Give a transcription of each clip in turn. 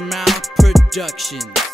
Hershey's Productions.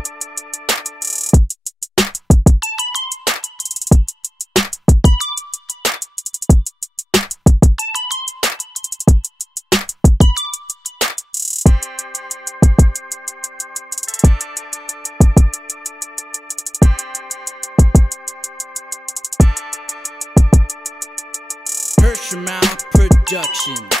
Hershey's Productions.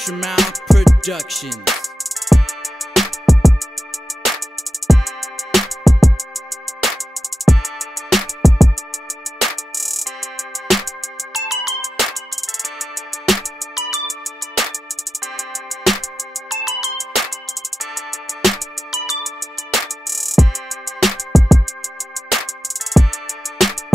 Hershey's Productions.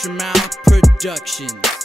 Hershey's Productions.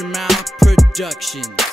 Hershey's Productions.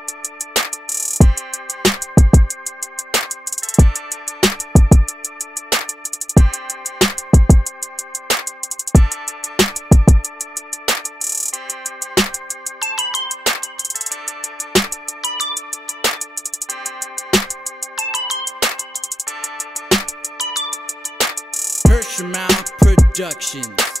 Hershey's Productions.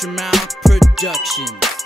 Hershey's Productions.